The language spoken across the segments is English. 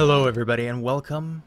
Hello, everybody, and welcome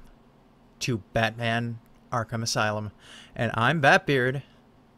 to Batman Arkham Asylum. And I'm Batbeard,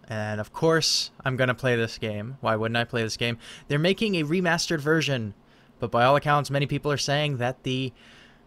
and of course, I'm gonna play this game. Why wouldn't I play this game? They're making a remastered version, but by all accounts, many people are saying that the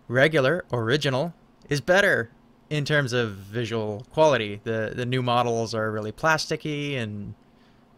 regular, original, is better in terms of visual quality. The, the new models are really plasticky, and,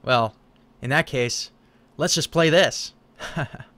well, in that case, let's just play this.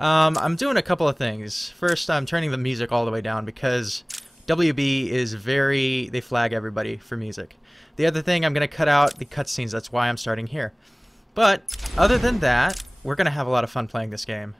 Um, I'm doing a couple of things. First, I'm turning the music all the way down because WB is very... They flag everybody for music. The other thing, I'm going to cut out the cutscenes. That's why I'm starting here. But, other than that, we're going to have a lot of fun playing this game.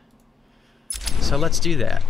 So let's do that.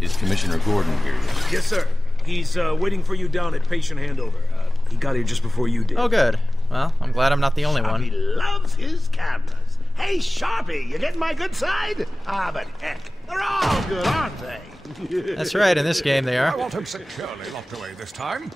Is Commissioner Gordon here yet? Yes, sir. He's uh, waiting for you down at patient handover. Uh, he got here just before you did. Oh, good. Well, I'm glad I'm not the only one. He loves his cameras. Hey, Sharpie, you getting my good side? Ah, but heck, they're all good, aren't they? That's right, in this game they are. I want him securely locked away this time.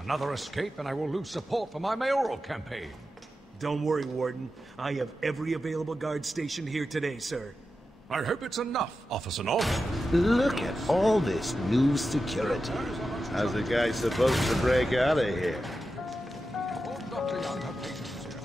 Another escape and I will lose support for my mayoral campaign. Don't worry, Warden. I have every available guard stationed here today, sir. I hope it's enough, Officer North. Look at all this new security. How's a guy supposed to break out of here?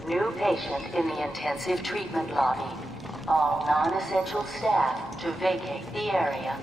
New patient in the intensive treatment lobby. All non-essential staff to vacate the area.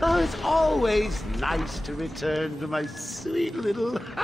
Oh, it's always nice to return to my sweet little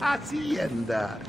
hacienda.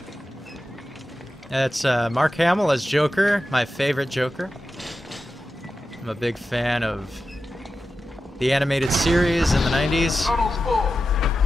That's uh, Mark Hamill as Joker, my favorite Joker. I'm a big fan of the animated series in the 90s. Tunnels full.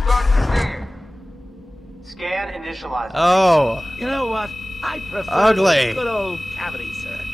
Start to scan. Scan initialized. Oh, You know what? I prefer Ugly. the good old cavity search.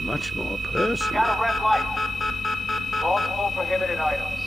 Much more personal. Got a red light. Multiple prohibited items.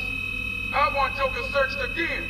I want Joker searched again.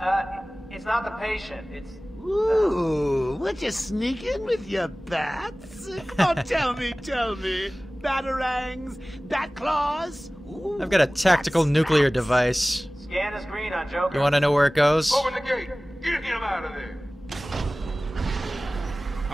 Uh, it's not the patient. It's Ooh, would you sneak in with your bats? Oh, tell me, tell me. Batarangs, bat claws. Ooh, I've got a tactical nuclear bats. device. scan is green on Joker. You want to know where it goes? Open the gate. Get him out of there.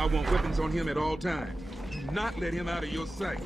I want weapons on him at all times. Do not let him out of your sight.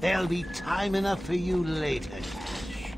There'll be time enough for you later. Nash.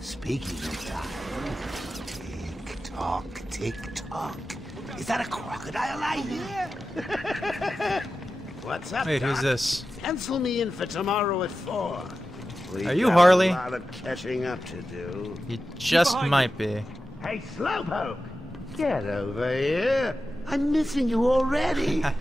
Speaking of time, tick tock, tick tock. Is that a crocodile I hear? What's up, Wait, who's this? Pencil me in for tomorrow at four. We Are you Harley? A lot of catching up to do. You just might be. Hey, Slowpoke, get over here. I'm missing you already.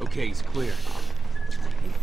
Okay, he's clear.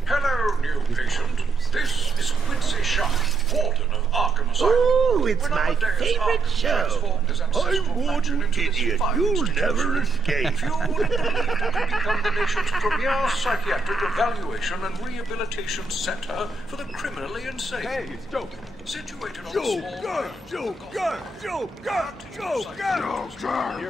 Hello, new patient. This is Quincy Sharp, warden of Arkham Asylum. Ooh, it's When my favorite show. I'm Warden into Idiot. You'll never escape. Fueled and believed it could become the nation's premier psychiatric evaluation and rehabilitation center for the criminally insane. Hey, it's Joker. Situated on a small Joker, Joker, Joker, Joker. Hear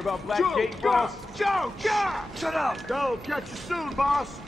about Blackgate, boss? Joker! Shut up! Go, catch you soon, boss!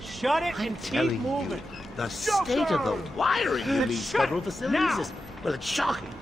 Shut it I'm telling you, the state of the wiring in these federal facilities is, well, it's shocking.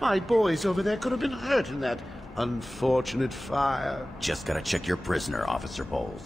My boys over there could have been hurt in that unfortunate fire. Just gotta check your prisoner, Officer Boles.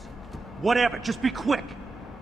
Whatever. Just be quick.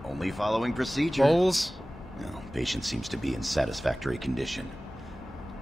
Only following procedure. Boles? No, patient seems to be in satisfactory condition.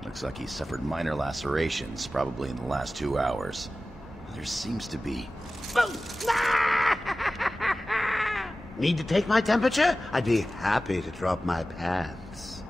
Looks like he suffered minor lacerations, probably in the last two hours. There seems to be... Need to take my temperature? I'd be happy to drop my pants.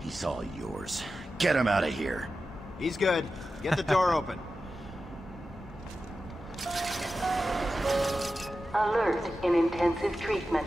He's all yours. Get him out of here. He's good. Get the door open. Alert in intensive treatment.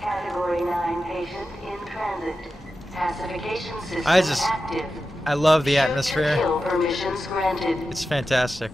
Category 9 patient in transit. Pacification system I just- active. I love the atmosphere. kill permissions granted. It's fantastic.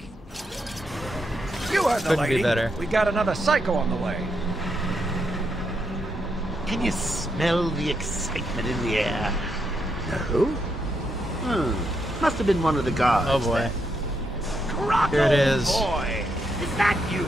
You heard the Couldn't be better. We got another psycho on the way. Can you smell the excitement in the air? No? Hmm. Must have been one of the guards. Oh boy. then. Croco Here it is. boy. Is that you?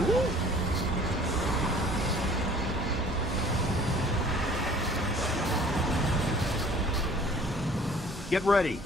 Get ready.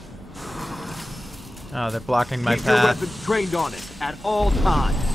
Oh, they're blocking my Keep your path. weapons trained on it at all times.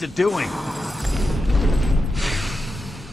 What's it doing?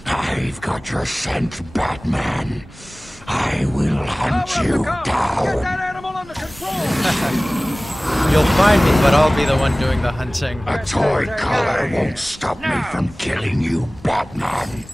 I've got your scent, Batman. I will hunt oh, you Get down. that animal under control! You'll find me, but I'll be the one doing the hunting. A toy collar won't stop me from killing you, Batman.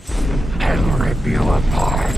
I'll rip you apart.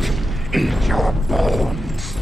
Eat your bones.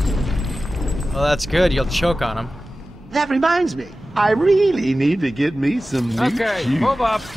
Well, that's good. You'll choke on him. That reminds me, I really need to get me some new Okay, shoes. move up.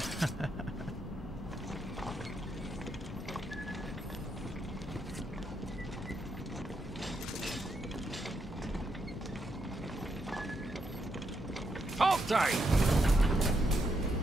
Hold tight!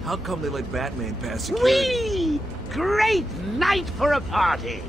How come they let Batman pass security? Whee! Great night for a party.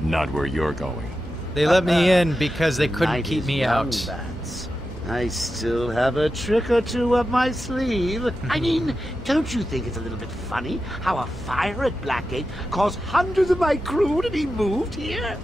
Not where you're going. They let me in because they couldn't keep me young, out. Bats. I still have a trick or two up my sleeve. I mean, don't you think it's a little bit funny how a fire at Blackgate caused hundreds of my crew to be moved here?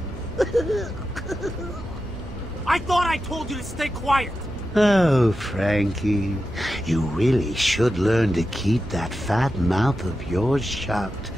I thought I told you to stay quiet. Oh, Frankie, you really should learn to keep that fat mouth of yours shut.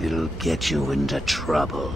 It'll get you into trouble.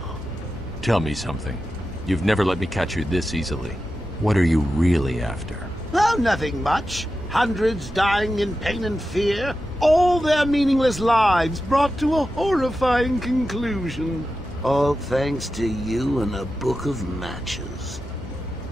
Tell me something. You've never let me catch you this easily. What are you really after? Oh, nothing much. Hundreds dying in pain and fear. All their meaningless lives brought to a horrifying conclusion. All thanks to you and a book of matches.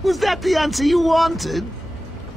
Was that the answer you wanted?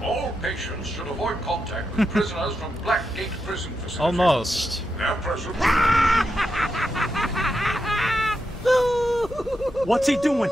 All patients should avoid contact with prisoners from Blackgate Prison Facility. Almost. Their presence. What's he doing?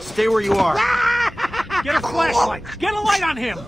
Stay where you are. Get a flashlight. Get a light on him.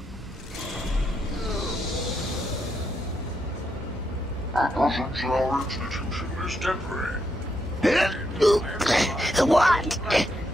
Our presence in our institution is temporary. What?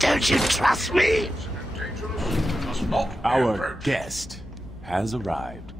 Don't you trust me? Dangerous. Must not be Our guest has arrived.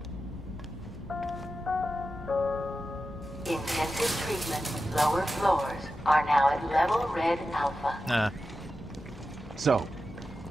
Intensive treatment. Lower floors are now at level red alpha. Uh, So,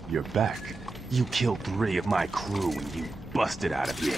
you're back. You killed three of my crew and you busted out of here.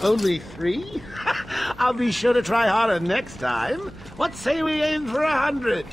Only three? I'll be sure to try harder next time. What say we aim for a hundred?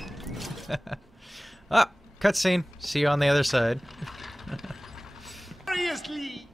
ah, cutscene. See you on the other side. Seriously?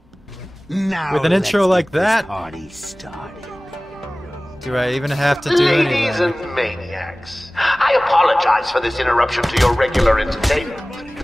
Now With an intro like that? party started. Do I even have to do Ladies anything? and maniacs, I apologize for this interruption to your regular entertainment.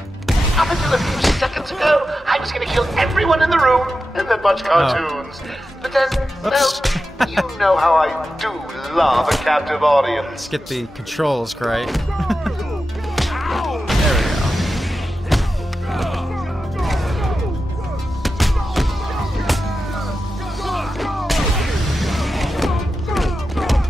Up until a few seconds ago, I was going to kill everyone in the room and then watch oh. cartoons. But then, well, you know how I do love a captive audience. Let's get the controls right.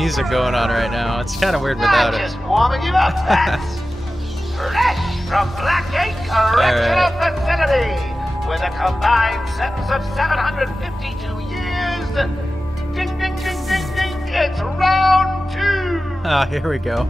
Music going on right now. It's kind of weird without it. warming you up, Fresh from Blackgate Correctional Facility, with a combined sentence of 752 years. Ding, ding, ding, ding, ding. It's round two. Ah, here we go.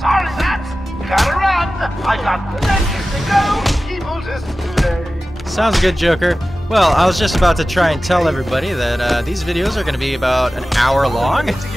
Sorry, Bats. Gotta run. I got plenty to go. People just today. Sounds good, Joker. Well, I was just about to try and tell everybody that uh, these videos are going to be about an hour long,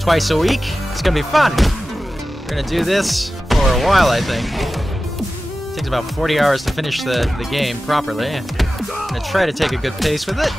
twice a week. It's to be fun. We're to do this for a while, I think. It takes about 40 hours to finish the, the game properly. I'm to try to take a good pace with it.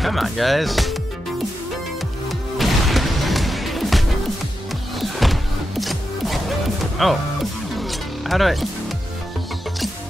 Come on, guys. Oh. How do I...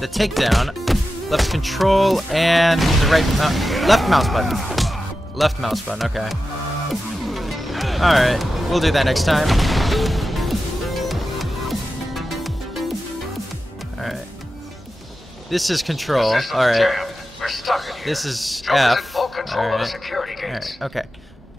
The takedown. Left control and the right... Uh, left mouse button. Left mouse button, okay. Alright, we'll do that next time. Alright. This is control. Alright. We're stuck in here. This is Joker's F. full control of Alright. security gates. Alright, okay.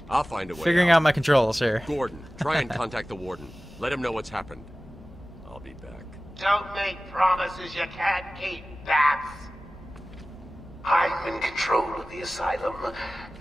I'll find a way. Figuring out my controls here. Gordon, try and contact the warden. Let him know what's happened. I'll be back. Don't make promises you can't keep, Bats. I'm in control of the asylum.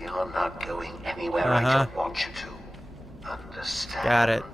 You're not going anywhere I Uh-huh. don't want you to. Understand? Got it.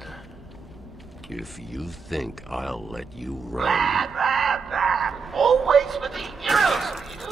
If you think I'll let you run... Blah, blah. Always with the heroes. You.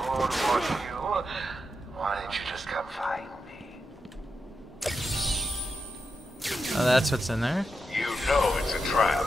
Lord, what you? Why don't you just come find me? Oh, that's what's in there. You know it's a trap.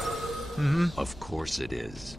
Mm-hmm. Of course it is.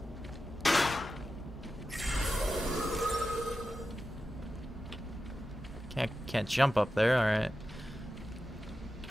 Can't can't jump up there. All right.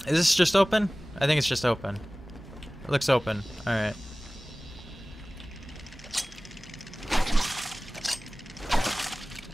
Is this just open? I think it's just open. It looks open. All right.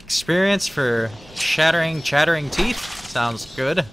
Experience for shattering, chattering teeth. Sounds good.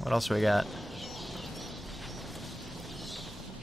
What else we got?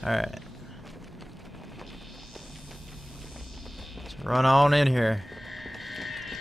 All right. Let's run on in here.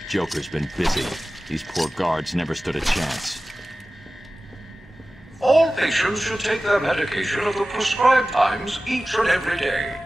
Joker's been busy. These poor guards never stood a chance. All patients should take their medication at the prescribed times each and every day.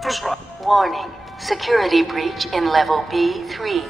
Prescribe. Warning. Security breach in level B3.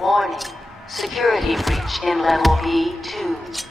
Warning. Security breach in level B2.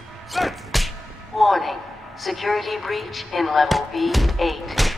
Warning. Security breach in level B8.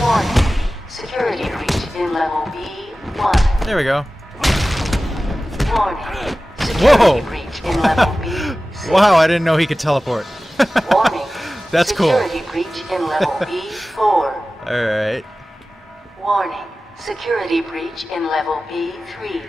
Warning. Security breach in level B1. There we go. Whoa! Security breach in level B6. Wow, I didn't know he could teleport. That's cool. Security breach in level B4. Alright. Warning. Security breach in level B3.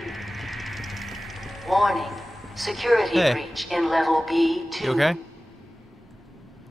Warning. Security Hey. breach in level B2. You okay?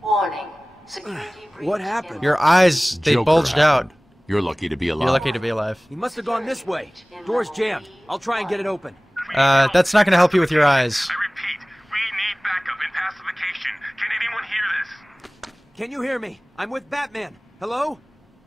Warning. Security breach. What happened? Your eyes, they Joker bulged out. You're lucky to be alive. You're lucky to be alive. He must have gone this way. Door's jammed. I'll try and get it open. Uh, that's not gonna help you with your eyes. I repeat, we need backup in pacification. Can anyone hear this? Can you hear me? I'm with Batman. Hello?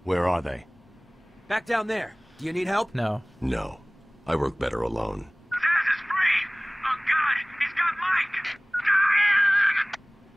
Where are they? Back down there. Do you need help? No. No. I work better alone. Zsasz is free! Oh, God! He's got Mike!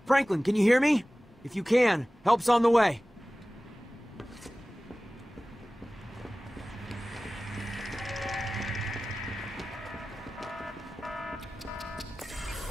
Franklin, can you hear me? If you can, help's on the way.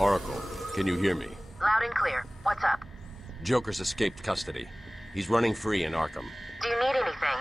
Oracle, can you hear me? Loud and clear. What's up? Joker's escaped custody. He's running free in Arkham. Do you need anything?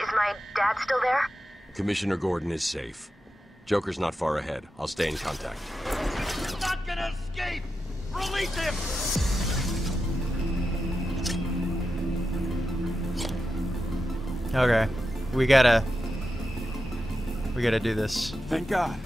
Is my dad still there? Commissioner Gordon is safe. Joker's not far ahead. I'll stay in contact. You're not gonna escape! Release him! Okay. We gotta... We gotta do this. Thank God.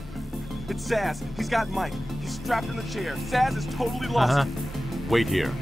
It's Zsasz. He's got Mike. He's strapped in the chair. Zsasz is totally lost. Uh-huh. Wait here.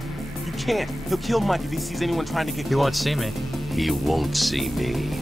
You can't. He'll kill Mike if he sees anyone trying to get He won't see me. He won't see me.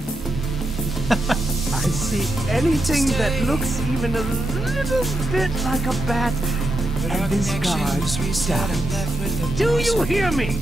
I see anything that looks even a little bit like a bat, and this guard's down. Do you hear me?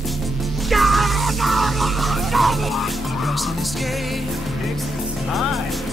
Alright,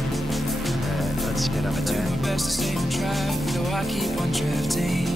let's get up there. best to stay on track, though I keep on drifting.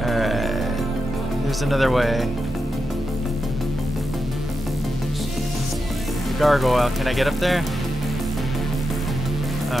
Alright. There's another way. The gargoyle. Can I get up there?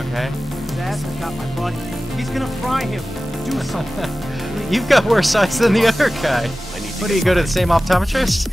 Okay. Has got my buddy. He's gonna fry him. Do something. You've got worse eyes than the other guy. What do you go to the same optometrist?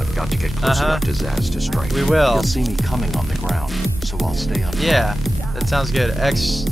I've got to get close Uh-huh. enough to Zsasz to strike. We will. He'll see me coming on the ground, so I'll stay on. Yeah, that sounds good. X.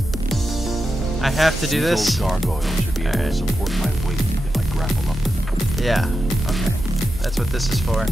I have to do These this. old gargoyles should be able to support my weight if I grapple up them. Yeah. Okay. That's what this is for.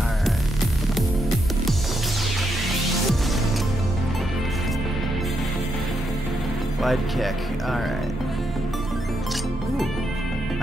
Alright. Glide kick. Alright. Ooh.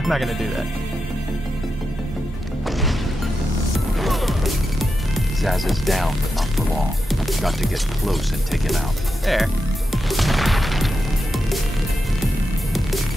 I'm not gonna do that. Zsasz is down, but not for long. Got to get close and take him out. There.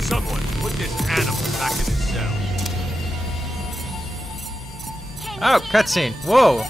Someone put this animal back in its cell. Oh, cutscene. Whoa.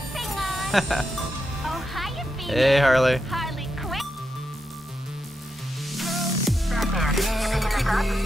hey, Harley.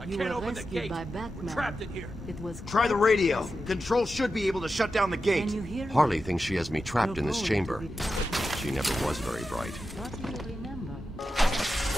I You can't were open the rescued gate. by We're Batman. trapped in here. It was Try the radio. impressive. Control should be able to shut down the gate. Can you hear me? Harley thinks she has me trapped in this You're chamber, going to but she never was very bright. What do you remember?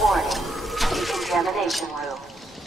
Warning. Decontamination room.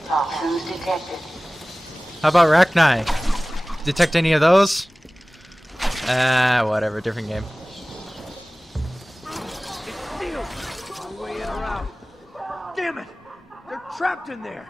Toxins detected. How about Rachni? Detect any of those? Ah, whatever. Different game. It's sealed. One way in or out. Damn it! They're trapped in there.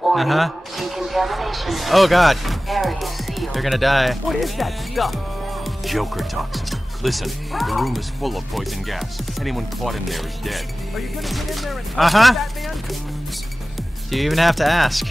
Warning. Uh-huh. Oh god. Area sealed. They're gonna die. What is that stuff? Joker toxin. Listen, the room is full of poison gas. Anyone caught in there is dead. Are you gonna get in there and Uh-huh. Do you even have to ask?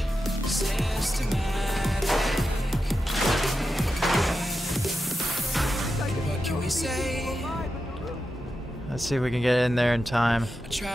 Let's see if we can get in there in time.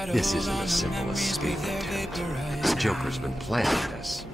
This isn't a simple escape attempt. This Joker's been planning this.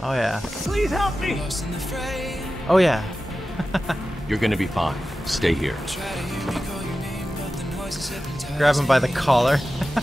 Oh yeah. Please help me! Oh yeah. You're gonna be fine. Stay here. Grab him by the collar.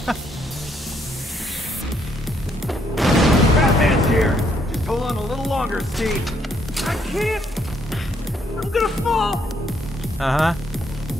Batman's here! Just hold on a little longer, Steve. I can't! I'm gonna fall! Uh huh.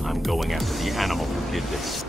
I'm going after the animal who did this.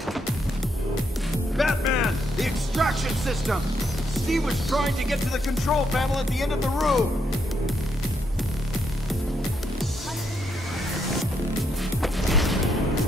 Batman! The extraction system! Steve was trying to get to the control panel at the end of the room!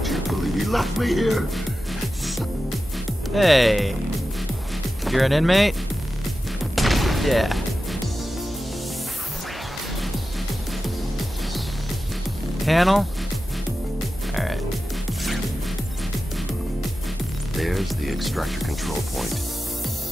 Can't believe he left me here! Hey. You're an inmate? Yeah. Panel? There's the extractor control point.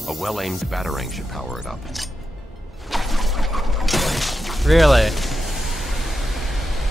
A well-aimed battering should power it up. Really?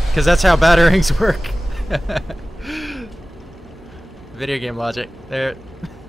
Because that's how batterings work. Video game logic. There.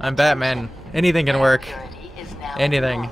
I'm Batman. Anything can work. Security is now Anything.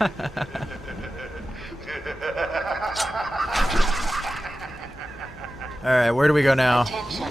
Alright, where do we go now? Attention.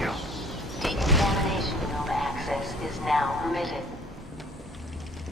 Decontamination room access is now permitted.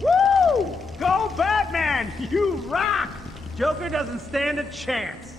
Woo! Go Batman! You rock! Joker doesn't stand a chance.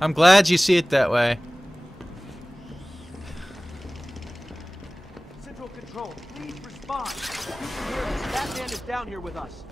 I'm glad you see it that way. Central Control, please respond. You can hear us. Batman is down here with us.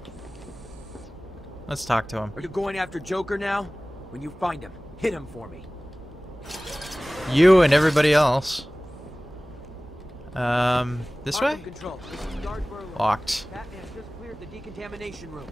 Let's talk to him. Are you going after Joker now? When you find him, hit him for me. You and everybody else. Um, this way? Arkham Control, this is Guard Berlin. Locked. Batman just cleared the decontamination room.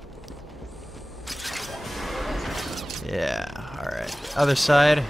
Yeah, alright. Other side.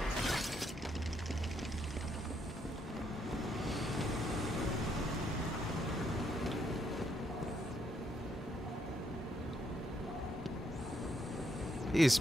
These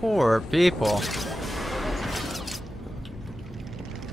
poor people.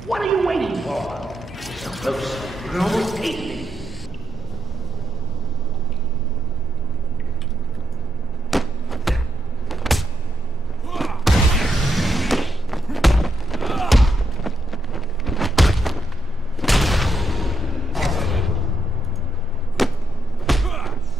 What are you waiting for? So you can almost taste.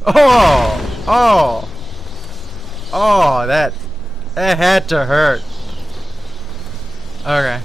Oh! Oh! Oh, that... That had to hurt. Okay.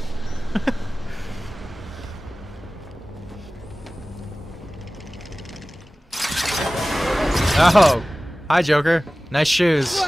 Oh! Hi, Joker. Nice shoes.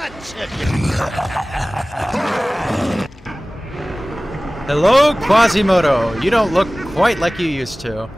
Hello, Quasimodo. You don't look quite like you used to.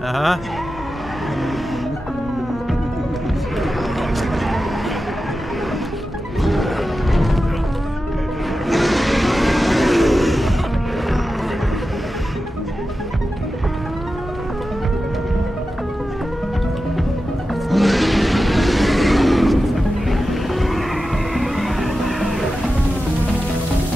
Uh-huh.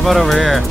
How about over here?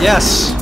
Yes!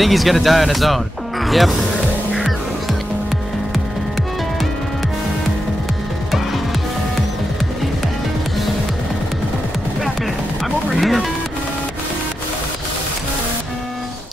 Think he's gonna die on his own. Yep. Batman, I'm over here.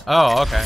Oh, okay.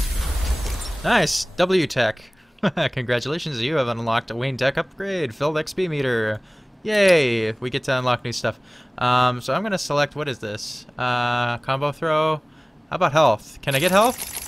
Nice. W Tech. Congratulations, you have unlocked a Wayne Tech upgrade. Filled XP meter. Yay! We get to unlock new stuff. Um, so I'm gonna select what is this? Uh, combo throw. How about health? Can I get health?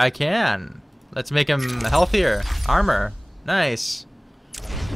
I can. Let's make him healthier. Armor. Nice.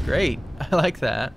Great. I like that.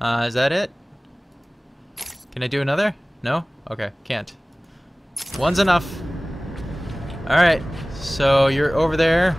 Uh, is that it? Can I do another? No? Okay, can't. One's enough. Alright, so you're over there.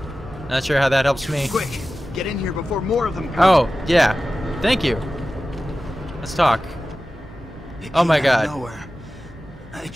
Not sure how that helps me. Quick, get in here before more of them come. Oh, yeah. Thank you. Let's talk. Oh my god.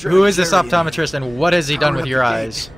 Who is this optometrist and what has he done with your eyes?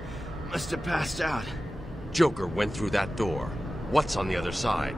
Must have passed out. Joker went through that door. What's on the other side?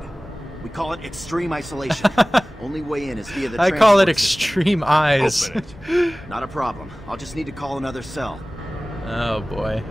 We call it extreme isolation. Only way in is via the I call it transport system. extreme eyes. Open it. Not a problem. I'll just need to call another cell. Oh boy.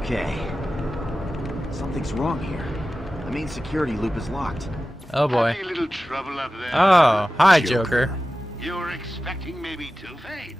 Okay. Something's wrong here. The main security loop is locked. Oh boy. Having little trouble up there. Oh, hi Joker. You were expecting maybe Two-Face.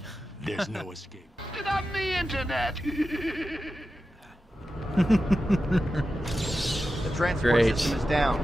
There's no escape. Get on the internet. The transport Great. system is down.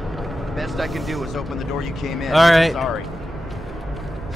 The best I can do is open the door you came in. All right. Sorry.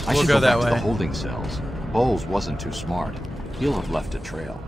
I We'll should go go, that back to way. the holding cells. Boles wasn't too smart. He'll have left a trail.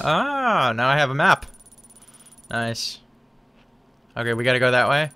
Ah, now I have a map. Nice. Okay, we gotta go that way.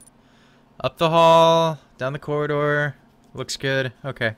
Up the hall, down the corridor. Looks good. Okay.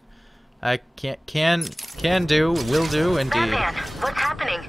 I can't, can, can do, will do, indeed. Batman, what's happening?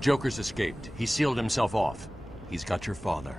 Joker's escaped. He sealed himself off. He's got your father.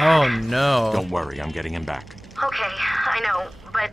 Oh no. Don't worry, I'm getting him back. Okay, I know, but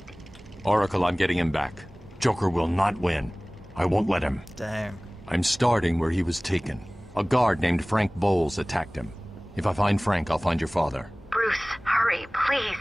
Oracle, I'm getting him back. Joker will not win. I won't let him. Dang. I'm starting where he was taken. A guard named Frank Boles attacked him. If I find Frank, I'll find your father. Bruce, hurry, please.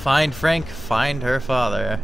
Find Frank, find her father.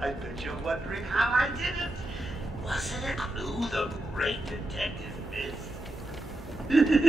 I bet you're wondering how I did it. Was it a clue the great detective missed?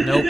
Nope.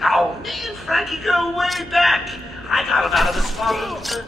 Oh, me and Frankie go way back. I got him out of his father,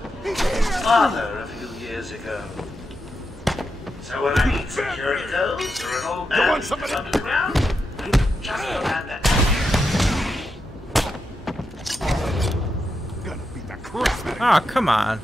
father a few years ago. So when I need security codes or an old man who's underground, that. Oh, come on.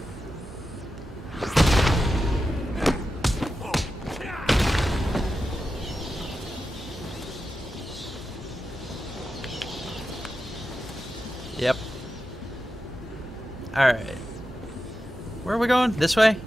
Yep. Alright. Where are we going? This way?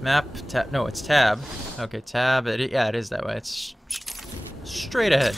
Map, tab. No, it's tab. Okay, tab. It, yeah, it is that way. It's straight ahead.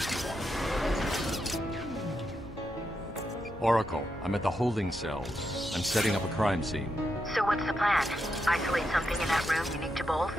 Oracle, I'm at the holding cells. I'm setting up a crime scene. So what's the plan? Isolate something in that room unique to Boles?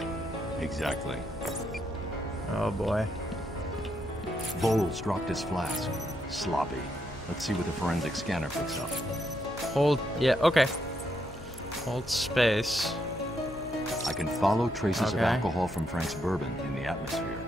Exactly. Oh boy. Boles dropped his flask. Sloppy. Let's see what the forensic scanner picks up. Hold. Yeah, okay. Hold space. I can follow traces of alcohol from Frank's bourbon in the atmosphere.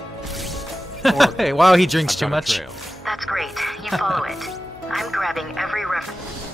hey, wow, he drinks I've too much. That's great. You follow it. I'm grabbing every reference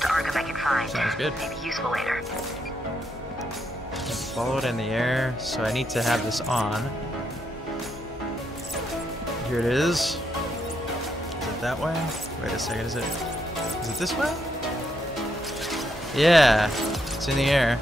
to Arkham I can find. Sounds good. Maybe useful later. Follow it in the air, so I need to have this on. Here it is. Is it that way? Wait a second, is it... Is it this way? Yeah, it's in the air.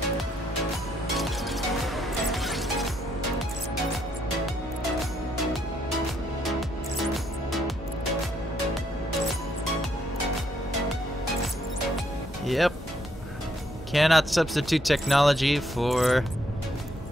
Cannot substitute technology for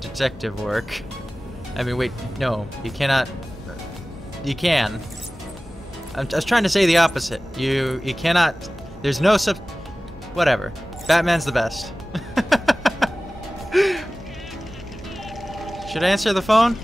detective work. I mean, wait, no, you cannot. You can. I'm, I was trying to say the opposite. You you cannot. There's no sub. Whatever. Batman's the best. Should I answer the phone?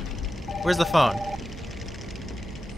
Where's the phone?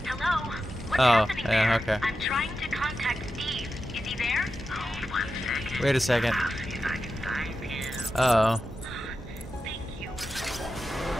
Hello? What's Oh, happening yeah, there? okay. I'm trying to contact Steve. Is he there? Hold one second. Wait a second. I'll see if I can find him. Uh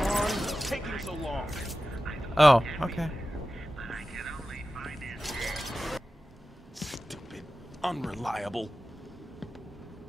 What's taking so long? oh. Oh, okay. Stupid. Unreliable.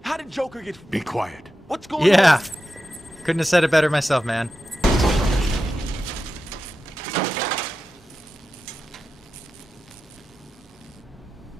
How did Joker get... Be quiet. What's going Yeah. on? Couldn't have said it better myself, man.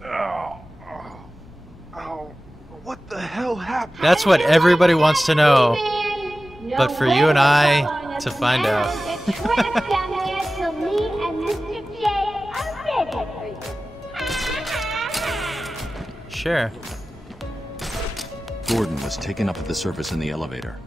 Oh, oh, oh, what the hell happened? That's what everybody wants to know. But for you and I to find out. Sure. Gordon was taken up at the surface in the elevator.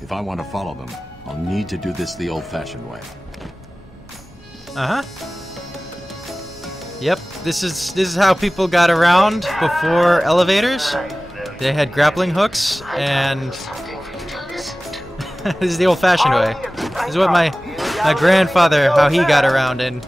If I want to follow them, I'll need to do this the old-fashioned way. Uh huh. Yep. This is this is how people got around before elevators. They had grappling hooks, and this is the old-fashioned way. This is what my my grandfather how he got around in.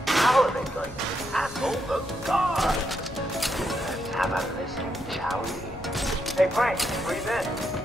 Hey.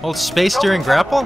Old space during grapple?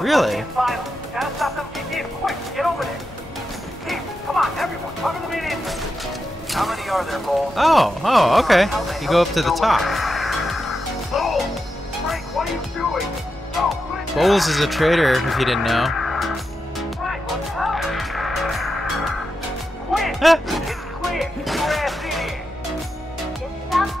Really? Oh, oh, okay. You go up to the top. Boles is a traitor, if you didn't know.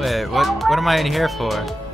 Wait, what? What am I in here for?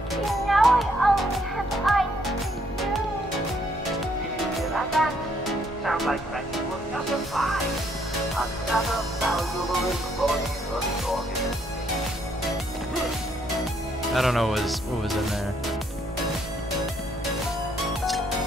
I don't know what was what was in there.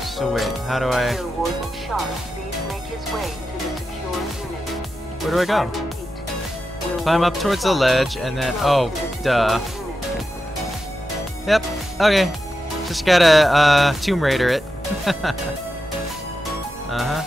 So wait, how do I? Will Warden Sharp please make his way to the secure unit? Where do I go? Climb up towards the ledge and then oh, duh. Yep. Okay. Just gotta uh, Tomb Raider it. uh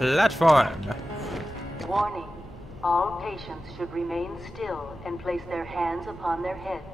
Platform. Warning. All patients should remain still and place their hands upon their heads.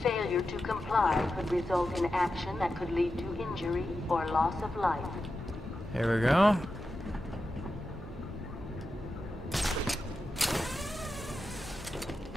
Failure to comply could result in action that could lead to injury or loss of life. Here we go.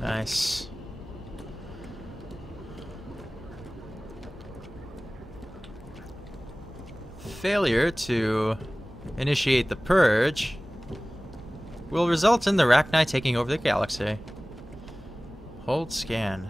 Nice. Failure to initiate the purge will result in the Rachni taking over the galaxy. Hold scan.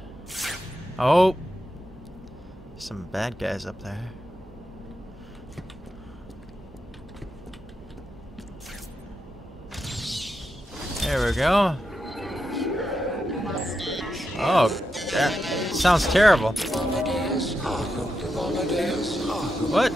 Oh! Some bad guys up there. There we go. Oh, that sounds terrible. What?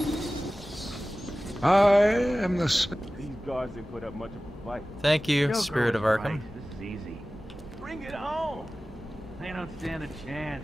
I am the. Sp- These guards didn't put up much of a fight. Thank you, Yo, Spirit of girls, Arkham. right, This is easy. Bring it on. They don't stand a chance.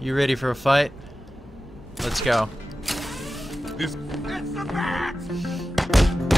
You ready for a fight? Let's go. This. It's the bats!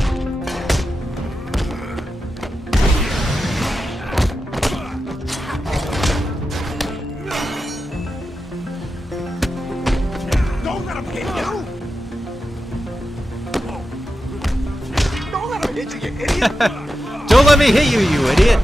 Don't let me hit you, you idiot!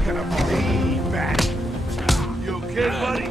You okay, buddy?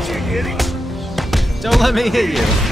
Don't let! Don't let me hit you.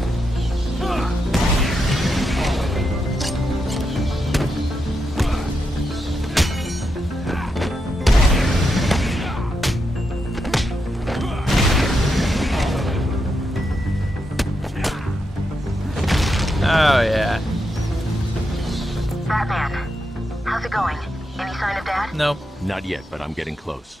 Yet, but I'm getting close.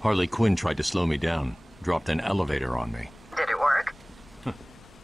Harley Quinn tried to slow me down, dropped an elevator on me. Did it work?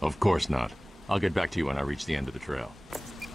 Of course not. I'll get back to you when I reach the end of the trail.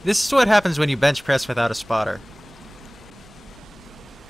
This is what happens when you bench press without a spotter.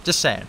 Just saying.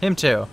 Him too.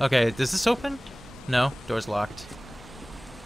Okay, does this open? No, door's locked.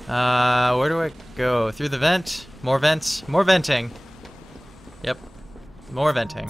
Uh, where do I go? Through the vent? More vents? More venting. Yep. More venting.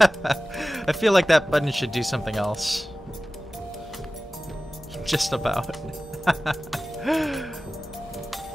I feel like that button should do something else. Just about.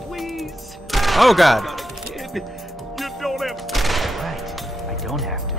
Please. oh god. You don't have. Right. I don't have to.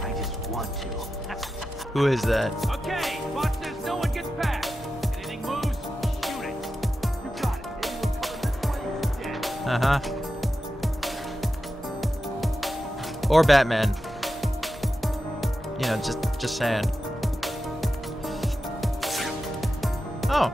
I just want to. Who is that? Dead. Uh huh. Or Batman. You know, just just saying. Oh.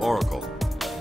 Oracle.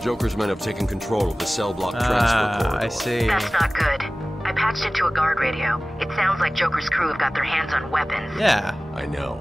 Joker's men have taken control of the cell block transfer Ah, corridor. I see. That's not good. I patched it to a guard radio. It sounds like Joker's crew have got their hands on weapons. Yeah. I know.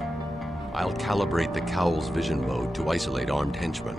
I'll calibrate the Cowl's vision mode to isolate armed henchmen.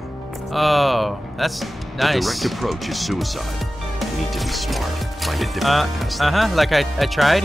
Oh, that's nice. The nice. direct approach is suicide. You need to be smart. Find it different uh, Uh-huh, Like I, I tried.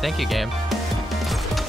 Thank you, game.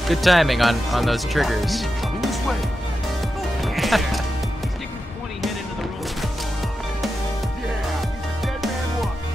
Good timing on on those triggers. Coming this way. Stick his pointy head into the room. Yeah, he's a dead man walking.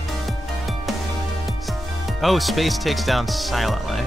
Oh, space takes down silently.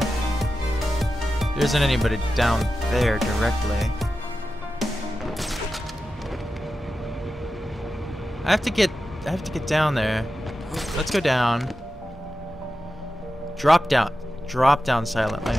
There isn't anybody down there directly. I have to get I have to get down there. Let's go down. Drop down. Drop down silently.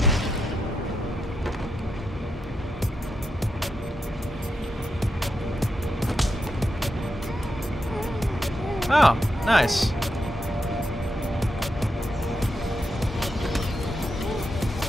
Oh, nice.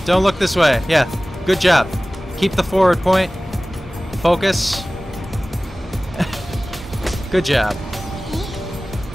Don't look this way. Yeah, good job. Keep the forward point. Focus. good job.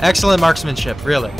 Excellent marksmanship, really.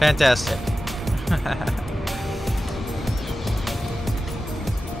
Fantastic.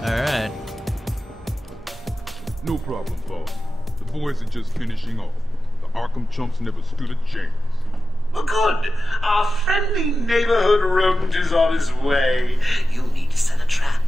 Alright. No problem, boss. The boys are just finishing off. The Arkham chumps never stood a chance. Well, good. Our friendly neighborhood rodent is on his way. You need to set a trap.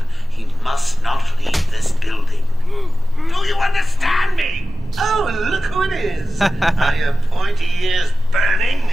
He must not leave this building. Do you understand me? Oh, look who it is. Are your pointy ears burning?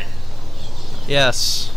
Yes.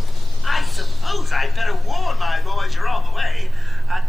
I suppose I'd better warn my boys you're on the way. Uh,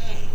hey,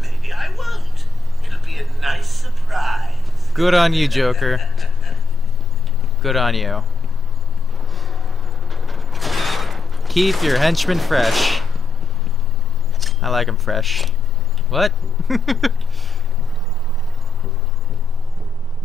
maybe I won't. It'll be a nice surprise. Good on you, Joker. Good on you. Keep your henchmen fresh. I like them fresh. What?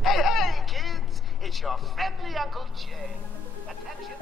Hey, hey, kids! It's your friendly Uncle Jay. Attention!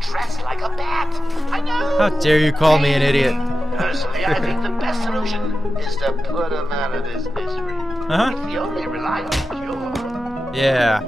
Dressed like a bat. I know. How dare you call me an idiot? Personally, I think the best solution is to put him out of his misery. Uh-huh. It's the only reliable cure. Yeah.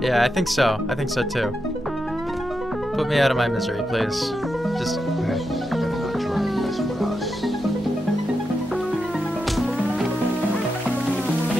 Yeah, I think so. I think so too. Put me out of my misery, please. Just.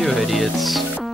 You idiots.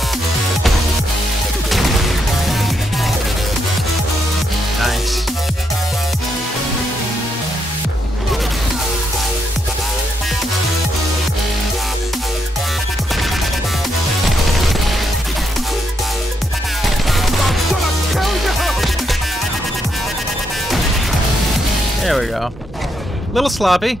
There we go. A little sloppy.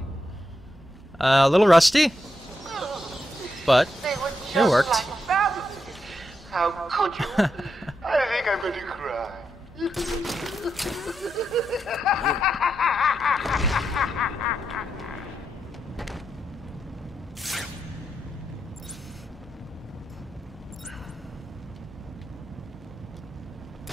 Uh, a little rusty. But it worked. How could you? I think I'm going to cry.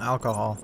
Alcohol.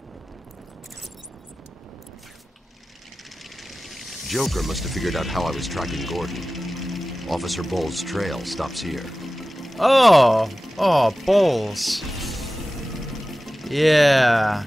Joker must have figured out how I was tracking Gordon. Officer Boles' trail stops here. Oh, oh, Boles. Yeah.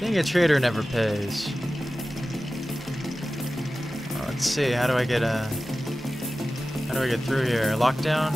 Being a traitor never pays. Oh, let's see. How do I get a? How do I get through here? Lockdown.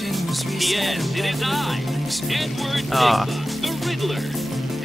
Yes, it is I, Edward Ah. Nigma, the Riddler.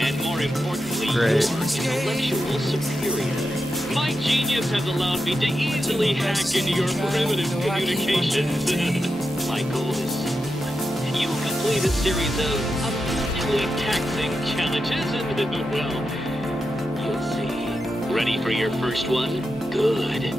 And more importantly, Great. your intellectual superior. My genius has allowed me to easily hack into your primitive communications. My goal is simple. You complete a series of obviously taxing challenges and, well, you'll see. Ready for your first one? Good.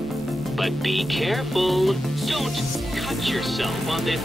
But be careful. Don't cut yourself on this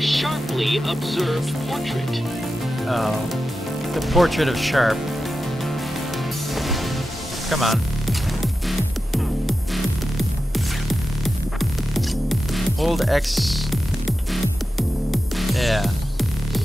sharply observed portrait. Oh, the portrait of Sharp. Come on. Hold X. Yeah.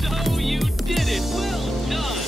So you did it! Well done!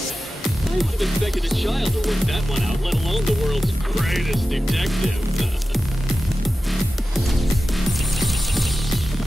I would have expected a child to work that one out, let alone the world's greatest detective.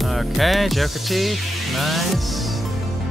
Okay, Joker teeth. Nice.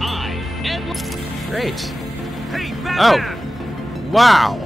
I am. Great. Hey, Oh. Wow.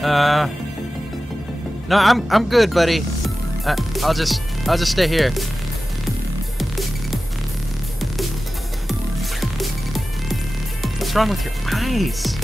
Uh. No, I'm I'm good, buddy. Uh, I'll just I'll just stay here. What's wrong with your eyes?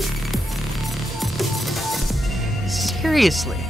Seriously.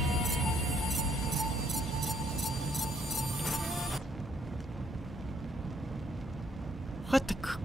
What the? cr-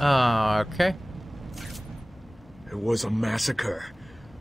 Oh, okay. It was a massacre.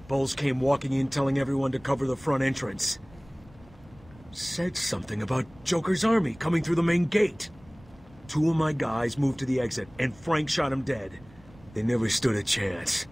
Boles came walking in telling everyone to cover the front entrance. Said something about Joker's army coming through the main gate. Two of my guys moved to the exit, and Frank shot him dead. They never stood a chance.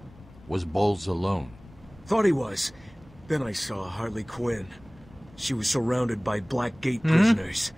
Was Boles alone? Thought he was. Then I saw Harley Quinn. She was surrounded by Black Gate Hmm? prisoners.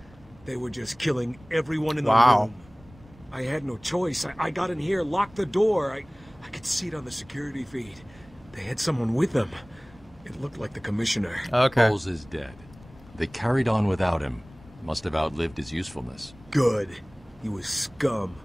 They were just killing everyone in the Wow. room. I had no choice. I, I got in here, locked the door. I, I could see it on the security feed. They had someone with them. It looked like the commissioner. Okay. Boles is dead. They carried on without him. Must have outlived his usefulness. Good. He was scum.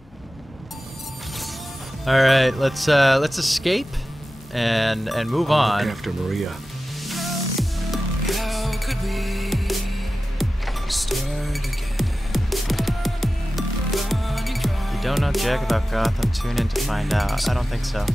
All right, let's uh let's escape and and move on. after Maria. How could we don't know jack about Gotham, tune in to find out. I don't think so.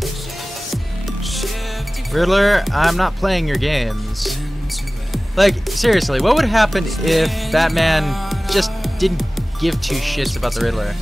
Riddler, I'm not playing your games. Like, seriously, what would happen if Batman just didn't give two shits about the Riddler?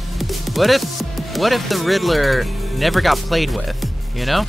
What if, what if the Riddler never got played with, you know?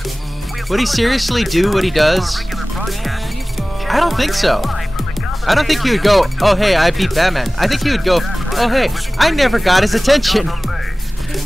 Would he seriously do what he does? I don't think so. I don't think he would go, oh hey, I beat Batman. I think he would go, oh hey, I never got his attention.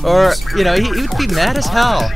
Or, you know, he, he would be mad as hell.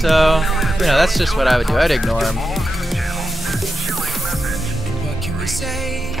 So, you know, that's just what I would do. I'd ignore him. What can we say?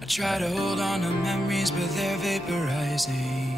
I try to hold on to memories, but they're vaporizing.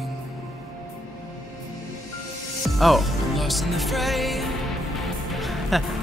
Oh. I'm lost in the fray.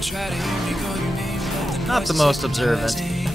try to hear me call your name, but the Not the most observant.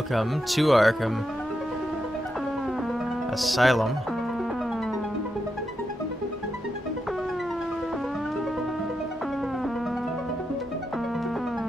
Welcome to Arkham Asylum.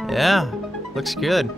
Yeah, looks good.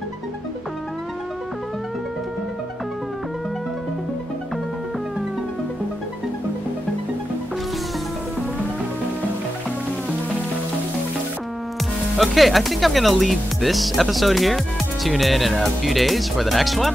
Okay, I think I'm gonna leave this episode here. Tune in in a few days for the next one.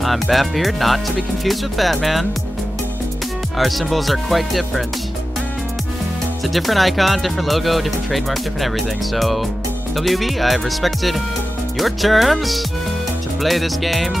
I'm Batbeard, not to be confused with Batman. Our symbols are quite different. It's a different icon, different logo, different trademark, different everything. So, WB, I've respected your terms to play this game.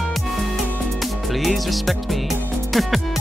Please respect me.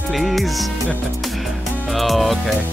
Please. oh, okay.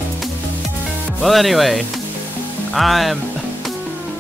Well, anyway, I'm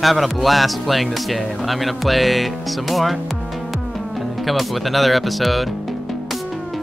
having a blast playing this game. I'm gonna play some more and come up with another episode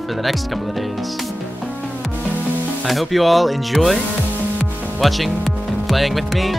for the next couple of days. I hope you all enjoy watching and playing with me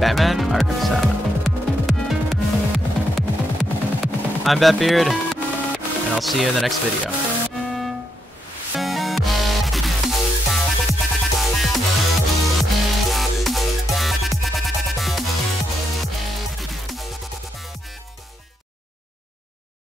Batman Arkham Asylum. I'm Batbeard, and I'll see you in the next video.